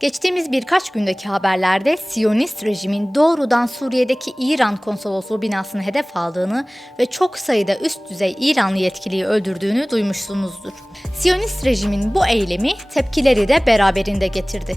Geçtiğimiz birkaç gündeki haberlerde Siyonist rejimin doğrudan Suriye'deki İran konsolosluğu binasını hedef aldığını ve çok sayıda üst düzey İranlı yetkiliyi öldürdüğünü duymuşsunuzdur. Siyonist rejimin bu eylemi tepkileri de beraberinde getirdi.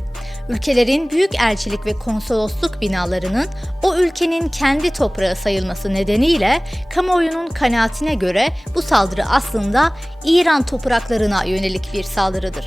Ülkelerin büyük elçilik ve konsolosluk binalarının o ülkenin kendi toprağı sayılması nedeniyle kamuoyunun kanaatine göre bu saldırı aslında İran topraklarına yönelik bir saldırıdır.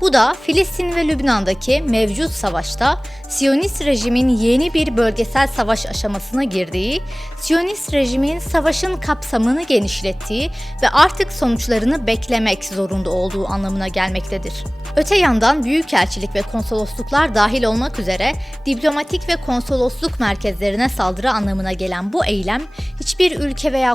Bu da Filistin ve Lübnan'daki mevcut savaşta Siyonist rejimin yeni bir bölgesel savaş aşamasına girdiği, Siyonist rejimin savaşın kapsamını genişlettiği ve artık sonuçlarını beklemek zorunda olduğu anlamına gelmektedir. Öte yandan büyükelçilik ve konsolosluklar dahil olmak üzere diplomatik ve konsolosluk merkezlerine saldırı anlamına gelen bu eylem hiçbir ülke veya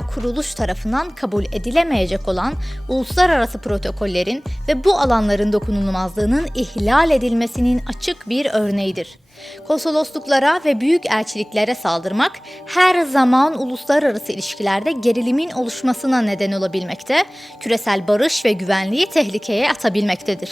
kuruluş tarafından kabul edilemeyecek olan uluslararası protokollerin ve bu alanların dokunulmazlığının ihlal edilmesinin açık bir örneğidir. Konsolosluklara ve büyük elçiliklere saldırmak her zaman uluslararası ilişkilerde gerilimin oluşmasına neden olabilmekte, küresel barış ve güvenliği tehlikeye atabilmektedir.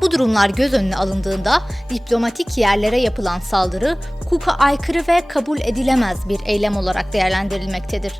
Bu durumlar göz önüne alındığında diplomatik yerlere yapılan saldırı hukuka aykırı ve kabul edilemez bir eylem olarak değerlendirilmektedir.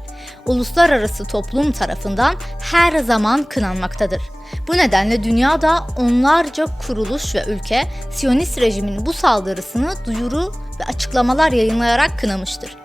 Uluslararası toplum tarafından her zaman kınanmaktadır. Bu nedenle dünyada onlarca kuruluş ve ülke Siyonist rejimin bu saldırısını duyuru ve açıklamalar yayınlayarak kınamıştır.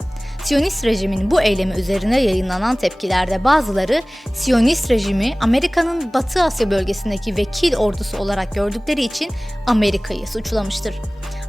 Siyonist rejimin bu eylemi üzerine yayınlanan tepkilerde bazıları Siyonist rejimi Amerika'nın Batı Asya bölgesindeki vekil ordusu olarak gördükleri için Amerika'yı suçlamıştır.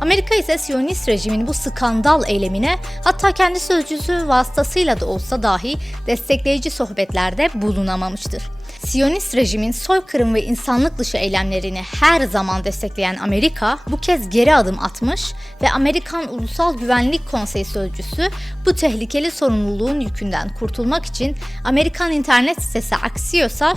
Amerika ise Siyonist rejimin bu skandal eylemine hatta kendi sözcüsü vasıtasıyla da olsa dahi destekleyici sohbetlerde bulunamamıştır. Siyonist rejimin soykırım ve insanlık dışı eylemlerini her zaman destekleyen Amerika bu kez geri adım atmış ve Amerikan Ulusal Güvenlik Konseyi sözcüsü bu tehlikeli sorumluluğun yükünden kurtulmak için Amerikan internet sitesi Axios'a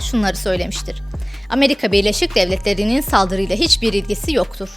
şunları söylemiştir. Amerika Birleşik Devletleri'nin saldırıyla hiçbir ilgisi yoktur.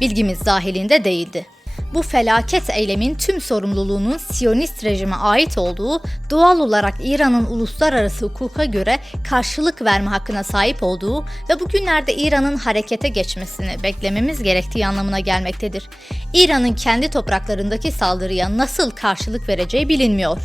Bilgimiz dahilinde değildi. Bu felaket eylemin tüm sorumluluğunun Siyonist rejime ait olduğu, doğal olarak İran'ın uluslararası hukuka göre karşılık verme hakkına sahip olduğu ve bugünlerde İran'ın harekete geçmesini beklememiz gerektiği anlamına gelmektedir. İran'ın kendi topraklarındaki saldırıya nasıl karşılık vereceği bilinmiyor.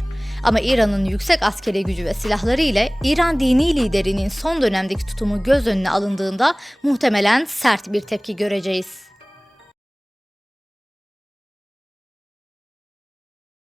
Ama İran'ın yüksek askeri gücü ve silahları ile İran dini liderinin son dönemdeki tutumu göz önüne alındığında muhtemelen sert bir tepki göreceğiz.